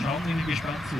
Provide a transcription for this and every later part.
schauen Ihnen gespannt zu.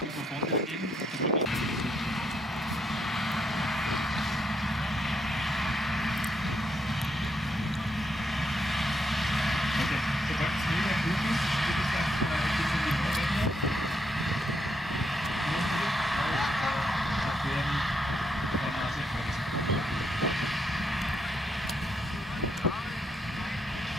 Mikrofon übergeben. Okay, sobald es mega gut ist, wie gesagt, äh, geht es in die Neuordnung. Nun wird auch abwehren, bei Nase vorgesehen.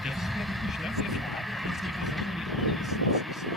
Das ist glaube ich die schärfste Frage, ob das Mikrofon nicht an ist. Das ist so.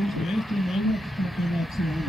Durch welche Männerkombination?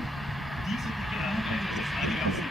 Diese, die gerade bei dieser Frage lassen.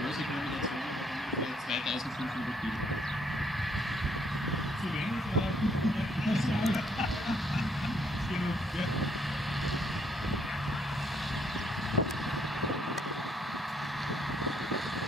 Große Kombination waren ungefähr 2500 Kilo. Zu wenig oder Das reicht. genug? Ja.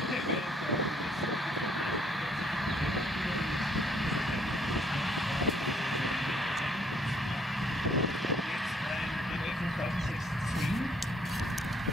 Okay, wer ist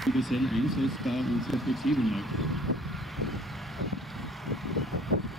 Universell einsetzbar und sehr flexibel auch.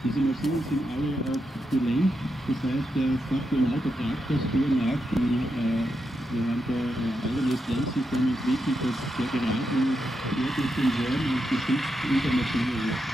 Diese Maschinen sind alle auf gelenkt, das heißt, der Faktor im Autotraktor spüren nach. Die, äh, wir haben da äh, eigenes Lenksystem entwickelt, das sehr geraten sehr durch den Horn und geschützt in der Maschine ist.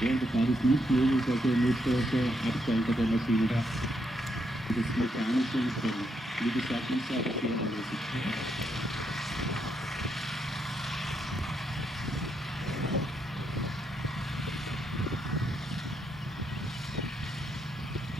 Während der Fahrt ist nicht möglich, also so, so Abstand der Maschine. Und das mechanische Umstellen. Wie gesagt, ist auch sehr anlässig.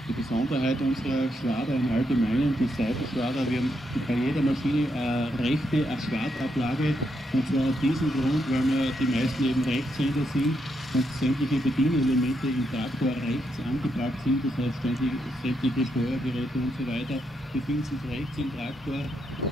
Die Besonderheit unserer Schwader im Allgemeinen, die Seitenschwader, wir haben bei jeder Maschine eine rechte eine Schwadablage und zwar aus diesem Grund, weil wir die meisten eben Rechtshänder sind und sämtliche Bedienelemente im Traktor rechts angebracht sind, das heißt sämtliche Steuergeräte und so weiter befinden sich rechts im Traktor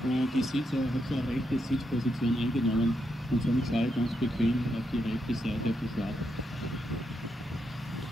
und die Sitz hat so eine rechte Sitzposition eingenommen und somit fahre ich ganz bequem auf die rechte Seite auf die Schwader.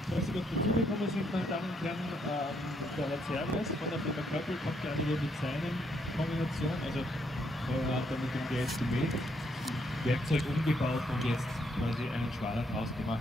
Falls Sie noch dazugekommen sind, meine Damen und Herren, ähm, der Herr Zermes von der Firma Köppel kommt gerade hier mit seinen Kombination, also er mit dem GSDM Werkzeug umgebaut und jetzt quasi einen Schwader draus gemacht.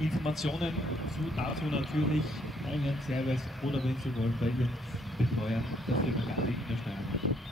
Informationen zu, dazu natürlich Herrn Zermes oder wenn Sie wollen, bei Ihrem Betreuer der Firma Gadi in der Steinung.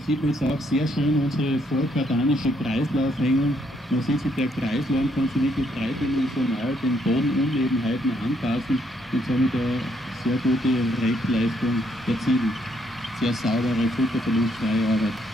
Da sieht man jetzt auch sehr schön unsere vollkardanische Kreislaufhängung. Man sieht sich der Kreislauf kann sich wirklich dreidimensional den Bodenunebenheiten anpassen und somit eine sehr gute Rechtleistung erzielen. Sehr saubere, futterverlustfreie Arbeit.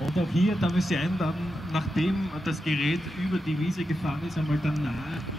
Und auch hier darf ich Sie einladen, nachdem das Gerät über die Wiese gefahren ist, einmal dann nahe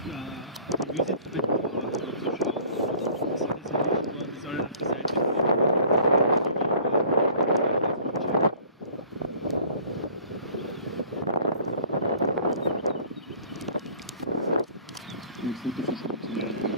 äh, die Wiese zu bekommen und zu schauen. Sehen das ja nicht nur, die soll auf der Seite Und Futterverschmutzung. zu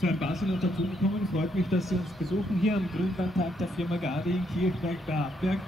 Basel und dazugekommen. Freut mich, dass Sie uns besuchen hier am Grünlandtag der Firma Gadi in Kirchberg bei Hartberg.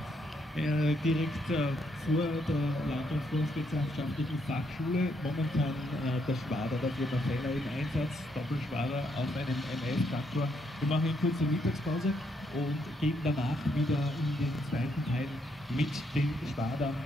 äh, direkt äh, vor der Land- und Forstwirtschaftlichen Fachschule. Momentan äh, der Schwader der Firma Feller im Einsatz, Doppelschwader auf einem MS-Traktor. Wir machen eine kurze Mittagspause und gehen danach wieder in den zweiten Teil mit den Schwadern.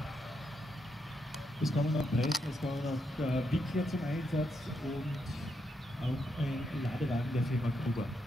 Es kommen noch Pressen, es kommen noch äh, Wickler zum Einsatz und auch ein Ladewagen der Firma Gruber.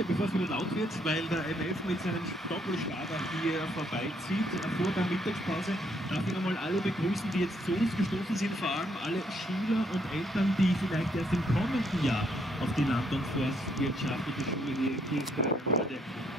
Okay, bevor es wieder laut wird, weil der MF mit seinem Doppelschwader hier vorbeizieht, vor der Mittagspause, darf ich nochmal alle begrüßen, die jetzt zu uns gestoßen sind, vor allem alle Schüler und Eltern, die vielleicht erst im kommenden Jahr auf die Land- und Forstwirtschaftliche Schule hier in Kirchberg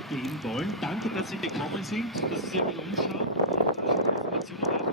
gehen wollen. Danke, dass Sie gekommen sind, dass Sie sich ein bisschen umschauen und äh, Informationen haben.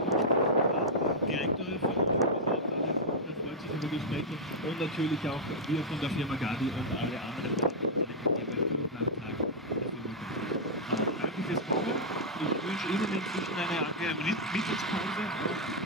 Direktore von über Gespräche und natürlich auch wir von der Firma Gadi und alle anderen Danke fürs Kommen. Ich wünsche Ihnen inzwischen eine angenehme Mittagspause.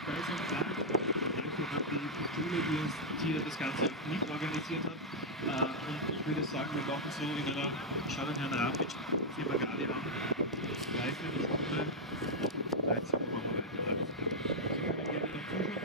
Weiß und Dank. Danke an die Schule, die uns hier das Ganze mit organisiert hat. Und ich würde sagen, wir machen so in einer, schauen den Herrn Rapic, Firma Gadi an. Dreiviertel Stunde, 13 Uhr machen wir weiter.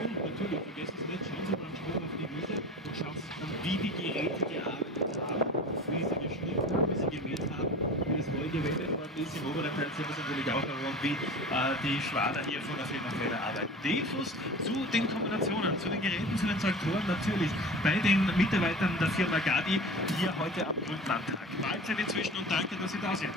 Und natürlich, vergessen Sie nicht, schauen Sie mal am Sprung auf die Wiese und schauen Sie an, wie die Geräte gearbeitet haben, wie sie geschnitten haben, wie sie gemäht haben, wie das neu gewendet worden ist. Im oberen Teil sehen wir es natürlich auch herum, wie äh, die Schwader hier von der Firma Feder arbeiten. Infos zu den Kombinationen, zu den Geräten, zu den Traktoren natürlich bei den Mitarbeitern der Firma Gadi hier heute am Grünlandtag. Mahlzeit inzwischen und danke, dass Sie da sind.